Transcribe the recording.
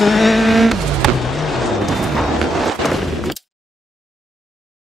Mm-hmm.